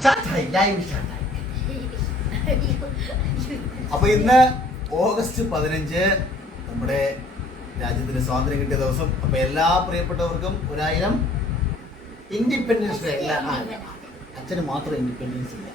അപ്പൊ ഇന്ന് ഓഗസ്റ്റ് പതിനഞ്ച് നമ്മുടെ രാജ്യത്തിന് സ്വാതന്ത്ര്യം കിട്ടിയ ദിവസം. അപ്പൊ എല്ലാ പ്രിയപ്പെട്ടവർക്കും ഒരായിരം ഇൻഡിപെൻഡൻസ് ഡേ അല്ല അച്ഛന് മാത്രം ഇൻഡിപെൻഡൻസ് ഇല്ല.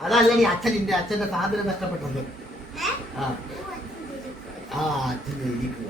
അതല്ല നീ അച്ഛൻ അച്ഛനിന്റെ അച്ഛന്റെ സ്വാതന്ത്ര്യം നഷ്ടപ്പെട്ടത്. ആ. ആ അച്ഛന് ഇരിക്കുക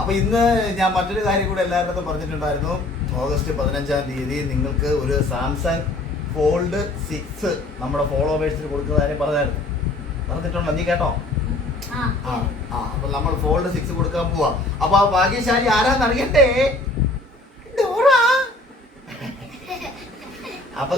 അപ്പൊ ഇന്ന് ഞാൻ മറ്റൊരു കാര്യം കൂടെ എല്ലാവരുടെ പറഞ്ഞിട്ടുണ്ടായിരുന്നു. ഓഗസ്റ്റ് പതിനഞ്ചാം തീയതി നിങ്ങൾക്ക് ഒരു സാംസങ് ഫോൾഡ് സിക്സ് നമ്മുടെ ഫോളോവേഴ്സിന് കൊടുക്കുന്ന കാര്യം പറഞ്ഞായിരുന്നു. പറഞ്ഞിട്ടുണ്ടോ? നീ കേട്ടോ? ആ. ആ അപ്പൊ നമ്മൾ ഫോൾഡ് സിക്സ് കൊടുക്കാൻ പോവാ. അപ്പൊ ആ ഭാഗ്യശാലി ആരാന്ന് അറിയണ്ടേ? ഡോറ? അപ്പൊ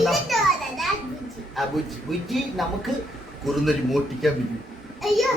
ബുജ്ജി. നമുക്ക് കുറുന്നരി മോട്ടിക്കാൻ പറ്റും.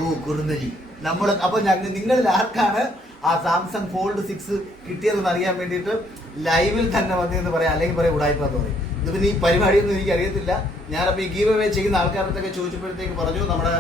ഓ കുറുന്നരി നമ്മൾ അപ്പൊ ഞങ്ങൾ നിങ്ങളിൽ ആർക്കാണ് ആ സാംസങ് ഫോൾഡ് സിക്സ് കിട്ടിയതെന്ന് അറിയാൻ വേണ്ടിയിട്ട് ലൈവിൽ തന്നെ വന്നതെന്ന് പറയാം അല്ലെങ്കിൽ പറയാം ഉടായ്പാന്ന് പറയും. ഇത് പിന്നെ ഈ പരിപാടിയൊന്നും എനിക്ക് അറിയത്തില്ല ഞാനപ്പോൾ ഈ ഗീവ് അവേ ചെയ്യുന്ന ആൾക്കാരത്തൊക്കെ ചോദിച്ചപ്പോഴത്തേക്ക് പറഞ്ഞു നമ്മുടെ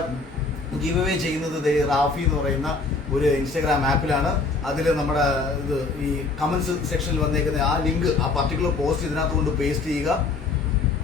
ഗീവ് അവേ ചെയ്യുന്നത് റാഫി എന്ന് പറയുന്ന ഒരു ഇൻസ്റ്റാഗ്രാം ആപ്പിലാണ്. അതിൽ നമ്മുടെ ഇത് ഈ കമന്റ്സ് സെക്ഷനിൽ വന്നേക്കുന്ന ആ ലിങ്ക് ആ പർട്ടിക്കുലർ പോസ്റ്റ് ഇതിനകത്ത് കൊണ്ട് പേസ്റ്റ് ചെയ്യുക.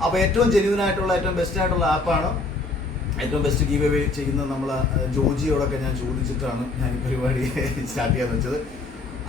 അപ്പോൾ ഏറ്റവും ജെന്യൂൻ ആയിട്ടുള്ള ഏറ്റവും ബെസ്റ്റ് ആയിട്ടുള്ള ആപ്പാണ് ഏറ്റവും ബെസ്റ്റ് ഗീവ് അവേ ചെയ്യുന്ന നമ്മൾ ജോജിയോടൊക്കെ ഞാൻ ചോദിച്ചിട്ടാണ് ഞാൻ ഈ പരിപാടി സ്റ്റാർട്ട് ചെയ്യാന്ന് വെച്ചത്.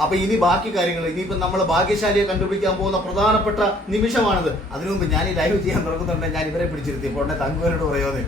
അപ്പൊ ഇനി ബാക്കി കാര്യങ്ങൾ ഇനിയിപ്പോ നമ്മൾ ഭാഗ്യശാലിയെ കണ്ടുപിടിക്കാൻ പോകുന്ന പ്രധാനപ്പെട്ട നിമിഷമാണിത്. അതിനു മുമ്പ് ഞാൻ ഈ ലൈവ് ചെയ്യാൻ തുടങ്ങുന്നുണ്ടെങ്കിൽ ഞാൻ ഇവരെ പിടിച്ചിരുത്തി. ഇപ്പോൾ ഉടനെ തങ്കുവരോട് പറയുന്നത്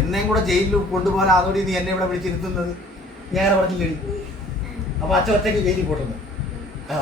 എന്നെയും കൂടെ ജയിലിൽ കൊണ്ടുപോകാൻ അതോടെ നീ എന്നെ ഇവിടെ പിടിച്ചിരുത്തുന്നത് ഞാൻ പറഞ്ഞില്ലേ? അപ്പൊ അച്ഛൻ ഒറ്റയ്ക്ക് ജയിലിൽ പോട്ടെന്ന് ആ,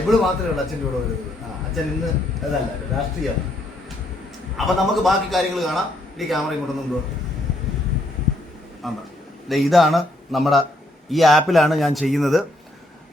ഇവൾ മാത്രമേ ഉള്ളൂ അച്ഛന്റെ കൂടെ വരുന്നത്. ആ അച്ഛൻ ഇന്ന് അതല്ല രാഷ്ട്രീയമാണ്. അപ്പൊ നമുക്ക് ബാക്കി കാര്യങ്ങൾ കാണാം. ഈ ക്യാമറ ഇങ്ങോട്ടൊന്നും ഇതാണ് നമ്മുടെ ഈ ആപ്പിലാണ് ഞാൻ ചെയ്യുന്നത്.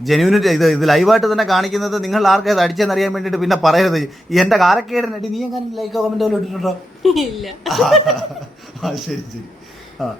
ജെന്യൂനിറ്റി ഇത് ഇത് ലൈവായിട്ട് തന്നെ കാണിക്കുന്നത്. നിങ്ങൾ ആർക്കും ഇത് അടിച്ചെന്ന് അറിയാൻ വേണ്ടിയിട്ട് പിന്നെ പറയരുത്. എന്റെ കാലക്കേടനടി നീ എങ്ങനെ ലൈക്ക് കമന്റ് പോലും ഇട്ടിട്ടുണ്ടോ? ആ ശരി ശരി. ആ.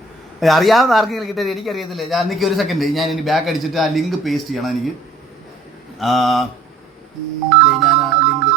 അറിയാവുന്ന ആർക്കെങ്കിലും കിട്ടിയത് എനിക്കറിയത്തില്ല. ഞാൻ എനിക്ക് ഒരു സെക്കൻഡ് ഞാൻ ഇനി ബാക്ക് അടിച്ചിട്ട് ആ ലിങ്ക് പേസ്റ്റ് ചെയ്യണം എനിക്ക്. ഞാൻ ആ ലിങ്ക്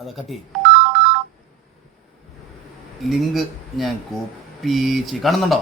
അത് കട്ട് ചെയ്യും. ലിങ്ക് ഞാൻ കോപ്പി ചെയ്യും കാണുന്നുണ്ടോ?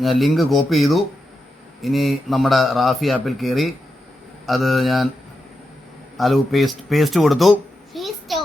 ഞാൻ ലിങ്ക് കോപ്പി ചെയ്തു. ഇനി നമ്മുടെ റാഫി ആപ്പിൽ കയറി അത് ഞാൻ അലു പേസ്റ്റ് പേസ്റ്റ് കൊടുത്തു.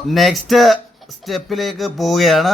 നെക്സ്റ്റ് സ്റ്റെപ്പിലേക്ക് പോവുകയാണ്.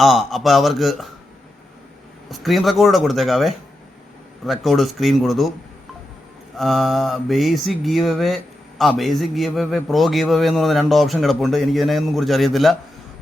ആ അപ്പോൾ അവർക്ക് സ്ക്രീൻ റെക്കോർഡ് കൊടുത്തേക്കാവേ. റെക്കോർഡ് സ്ക്രീൻ കൊടുത്തു. ബേസിക് ഗീവ് അവേ ആ basic give away pro give away എന്ന് പറയുന്ന രണ്ട് ഓപ്ഷൻ കിടപ്പുണ്ട്. എനിക്ക് ഇതിനെയൊന്നും കുറിച്ച് അറിയത്തില്ല.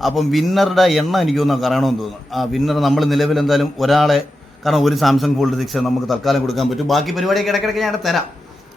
അപ്പം വിന്നറുടെ എണ്ണം എനിക്ക് തോന്നുന്നു കറയണമെന്ന് തോന്നുന്നു. ആ വിന്നർ നമ്മൾ നിലവിൽ എന്തായാലും ഒരാളെ കാരണം ഒരു സാംസങ് ഫോൾഡ് സിക്സ് നമുക്ക് തൽക്കാലം കൊടുക്കാൻ പറ്റും. ബാക്കി പരിപാടിയൊക്കെ ഇടയ്ക്കിടയ്ക്ക് ഞാൻ തരാം.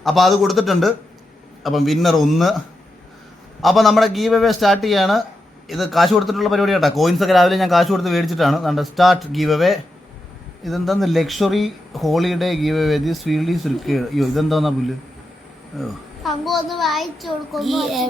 അപ്പോൾ അത് കൊടുത്തിട്ടുണ്ട്. അപ്പം വിന്നർ ഒന്ന്. അപ്പോൾ നമ്മുടെ ഗീവ് അവേ സ്റ്റാർട്ട് ചെയ്യാണ്. ഇത് കാശ് കൊടുത്തിട്ടുള്ള പരിപാടി കേട്ടോ. കോയിൻസ് ഒക്കെ രാവിലെ ഞാൻ കാശ് കൊടുത്ത് മേടിച്ചിട്ടാണ്. നമ്മുടെ സ്റ്റാർട്ട് ഗീവ് അവേ ഇതെന്താന്ന്? Luxury holiday give away this field is അയ്യോ ഇതെന്താന്നാ പുല്ല്?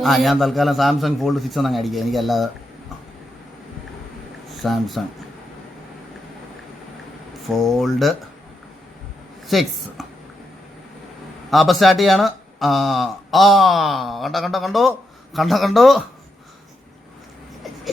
ആ ഞാൻ തൽക്കാലം സാംസങ് ഫോൾഡ് സിക്സ് എന്നങ്ങ് അടിക്കുക എനിക്കല്ലാതെ സാംസങ് ഫോൾഡ് സിക്സ്. ആ അപ്പം സ്റ്റാർട്ട് ചെയ്യാണ്. ആ ആ കണ്ടോ കണ്ടോ കണ്ടോ കണ്ടോ കണ്ടോ.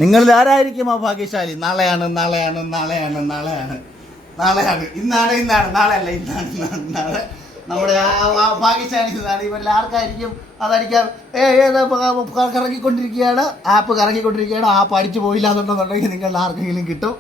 നിങ്ങളിൽ ആരായിരിക്കും ആ ഭാഗ്യശാലി? നാളെയാണ് നാളെയാണ് നാളെയാണ് നാളെയാണ് നാളെയാണ്. ഇന്നാണ് ഇന്നാണ് നാളെ അല്ല ഇന്നാണ് ഇന്നാണ് നാളെ. നമ്മുടെ ആ ഭാഗ്യശാലി ഇതാണ് ഇവരിൽ ആർക്കായിരിക്കും അതടിക്കാൻ ഏ ഏത് പ- ക- കറങ്ങിക്കൊണ്ടിരിക്കുകയാണ്. ആപ്പ് കറങ്ങിക്കൊണ്ടിരിക്കുകയാണ്. ആപ്പ് അടിച്ചു പോയില്ല എന്നുണ്ടെന്നുണ്ടെങ്കിൽ നിങ്ങളുടെ ആർക്കെങ്കിലും കിട്ടും.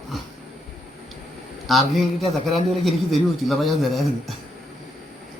ആർക്കെങ്കിലും കിട്ടിയ തക്കരാന്തി വിലയ്ക്ക് എനിക്ക് തരുമോ ചില്ലറ ഞാൻ തരായിരുന്നു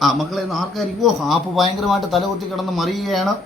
ആ മക്കളെ ആർക്കായിരിക്കും? ഓ ആപ്പ് ഭയങ്കരമായിട്ട് തലകുത്തി കിടന്ന് മറിയുകയാണ്.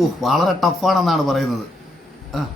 ഓ വളരെ ടഫാണെന്നാണ് പറയുന്നത്. ആ.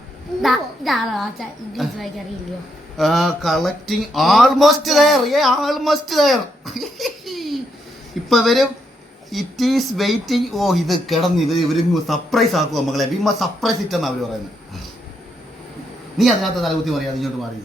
ഇതാണോ? ഇംഗ്ലീഷ് വായിക്കാൻ അറിയില്ലയോ? കളക്ടിങ് ആൾമോസ്റ്റ് ദയർ ഏ ആൾമോസ്റ്റ് ദയർ ഇപ്പൊ വരും. ഇറ്റ് ഈസ് വെയിറ്റിംഗ് ഓ ഇത് കിടന്ന് ഇത് ഇവർ സർപ്രൈസ് ആക്കുക മകളെ. വിമ സർപ്രൈസ് ഇറ്റ് എന്നാ അവർ പറയുന്നത് നീ അതിനകത്ത് തലകുത്തി പറയാതെ ഇങ്ങോട്ട് മാറി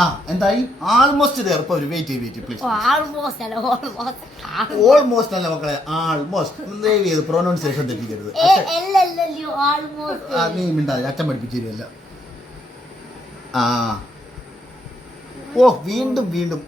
ആ എന്തായി? ആൾമോസ്റ്റ് ദയർ ഇപ്പൊ വെയിറ്റ് വെയിറ്റ് പ്ലീസ് ഓൾമോസ്റ്റ് അല്ല മക്കളെ. ആൾമോസ്റ്റ് ദയവ് ചെയ്ത് പ്രൊനൗൺസിയേഷൻ തെറ്റിക്കരുത്. നീ മിണ്ടാതെ അച്ഛൻ പഠിപ്പിച്ചു തരുമല്ല ആ ഓ വീണ്ടും വീണ്ടും.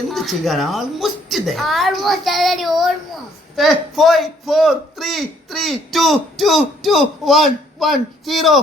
എന്ത് ചെയ്യാൻ? ആൾമോസ്റ്റ് ആൾമോസ്റ്റ് അല്ലടി almost five four three three two two two one one zero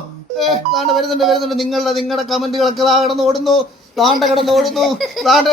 വരുന്നുണ്ട് വരുന്നുണ്ട്. നിങ്ങളുടെ നിങ്ങളുടെ കമന്റുകളൊക്കെ ദാ കിടന്ന് ഓടുന്നു. താണ്ട കിടന്ന് ഓടുന്നു. താണ്ട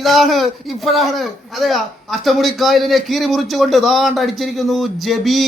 ഇതാണ് ഇപ്പോഴാണ്. അതെ അഷ്ടമുടി കായലിനെ കീറി മുറിച്ചുകൊണ്ട് താണ്ട അടിച്ചിരിക്കുന്നു ജബി.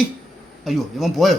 അയ്യോ ഇവൻ പോയോ?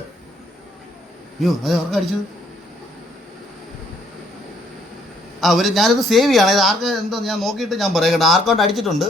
അയ്യോ അത് ആർക്കാ ആ ഒരു ഞാനിത് സേവ് ചെയ്യാണ്. ഇത് ആർക്ക് എന്തോ ഞാൻ നോക്കിയിട്ട് ഞാൻ പറയാം കേട്ടോ. ആർക്കോട്ട് അടിച്ചിട്ടുണ്ട്.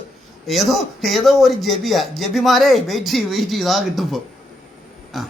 ഏതോ ഏതോ ഒരു ജബിയാ. ജബിമാരെ വെയിറ്റ് ചെയ്യും വെയിറ്റ് ചെയ്താ കിട്ടുമ്പോ. ആ.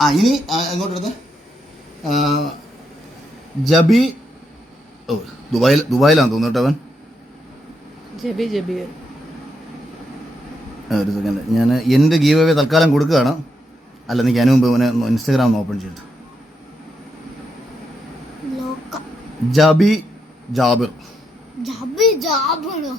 ആ ഇനി എങ്ങോട്ട് എടുത്തേ ജബി ഓ ദുബായിൽ ദുബായിലാണ് തോന്നുന്നു അവൻ. ജബി ജബി. ഒരു സെക്കൻഡ് ഞാൻ എന്റെ ഗീവ് തൽക്കാലം കൊടുക്കുകയാണ്. അല്ല നീ അതിന് മുമ്പ് ഇവനെ ഇൻസ്റ്റാഗ്രാം ഒന്ന് ഓപ്പൺ ചെയ്തു ജാബി ജബി ജാബിർ. ജാബി ജാബണോ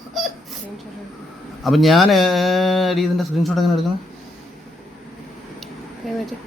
അപ്പം ഞാൻ ഇതിന്റെ ഇതിന്റെ സ്ക്രീൻഷോട്ട് എങ്ങനെ എടുക്കുന്നത് കൈമാറ്റി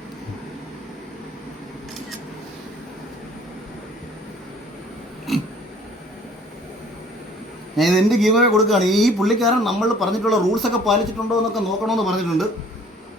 ഞാൻ ഇത് എന്റെ ഗീവ് കൊടുക്കുകയാണ്? ഈ പുള്ളിക്കാരൻ നമ്മൾ പറഞ്ഞിട്ടുള്ള റൂൾസ് ഒക്കെ പാലിച്ചിട്ടുണ്ടോ എന്നൊക്കെ നോക്കണമെന്ന് പറഞ്ഞിട്ടുണ്ട്.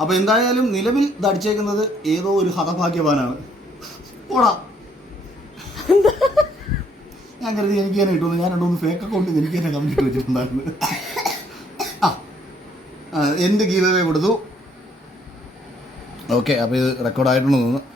അപ്പോൾ എന്തായാലും നിലവിൽ ഇത് ഏതോ ഒരു ഹതഭാഗ്യവാനാണ്. ഓടാ ഞാൻ കരുതി എനിക്ക് തന്നെ കിട്ടുന്നു ഞാൻ രണ്ടുമൂന്ന് ഫേക്ക് അക്കൗണ്ട് എനിക്ക് തന്നെ കമന്റ് ഇട്ട് വെച്ചിട്ടുണ്ടായിരുന്നു. ആ. എന്റെ എന്റെ ഗീവ് അവേ കൊടുത്തു. ഓക്കെ അപ്പോൾ ഇത് റെക്കോർഡായിട്ടുണ്ടെന്ന് തോന്നുന്നു.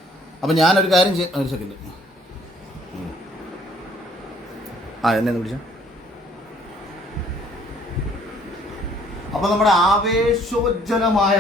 അപ്പോൾ ഞാനൊരു കാര്യം ചെയ്യാം. ഒരു സെക്കൻഡ് ആ എന്നെ ഒന്ന് അപ്പൊ നമ്മുടെ ആവേശോജ്വലമായ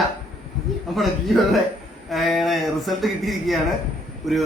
നമ്മുടെ ഗീവയുടെ റിസൾട്ട് കിട്ടിയിരിക്കുകയാണ്. ഒരു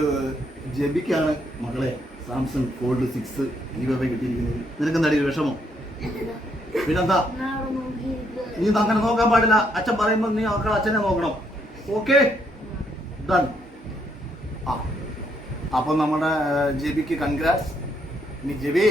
ജബിക്കാണ് മകളെ സാംസങ് ഫോൾഡ് സിക്സ് ഗീവ കിട്ടിയിരിക്കുന്നത്. നിനക്ക് എന്താടി ഒരു വിഷമോ? പിന്നെന്താ? നീ അങ്ങനെ നോക്കാൻ പാടില്ല. അച്ഛൻ പറയുമ്പോൾ നീ മക്കൾ അച്ഛനെ നോക്കണം. ഓക്കെ? ഡൺ ആ. അപ്പം നമ്മുടെ ജെബിക്ക് കൺഗ്രാറ്റ്സ് ഇനി ജെബി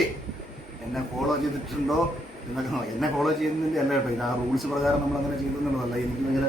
എന്നെ ഫോളോ ചെയ്തിട്ടുണ്ടോ? എന്നൊക്കെ എന്നെ ഫോളോ ചെയ്യുന്നില്ല അല്ല കേട്ടോ. ഇത് ആ റൂൾസ് പ്രകാരം നമ്മൾ അങ്ങനെ ചെയ്തെന്നുള്ളതല്ല. എനിക്ക് ഭയങ്കര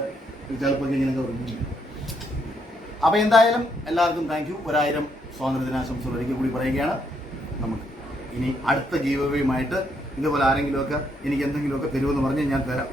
ചിലപ്പോൾ ഇങ്ങനെയൊക്കെ പറഞ്ഞു അപ്പോൾ എന്തായാലും എല്ലാവർക്കും താങ്ക് യു ഒരായിരം സ്വാതന്ത്ര്യ ദിനാശംസകൾ ഒരിക്കൽ കൂടി പറയുകയാണ്. നമുക്ക് ഇനി അടുത്ത ജീവവയുമായിട്ട് ഇതുപോലെ ആരെങ്കിലുമൊക്കെ എനിക്ക് എന്തെങ്കിലുമൊക്കെ തരുമെന്ന് പറഞ്ഞ് ഞാൻ തരാം.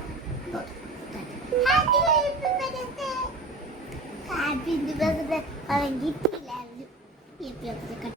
ഹാപ്പി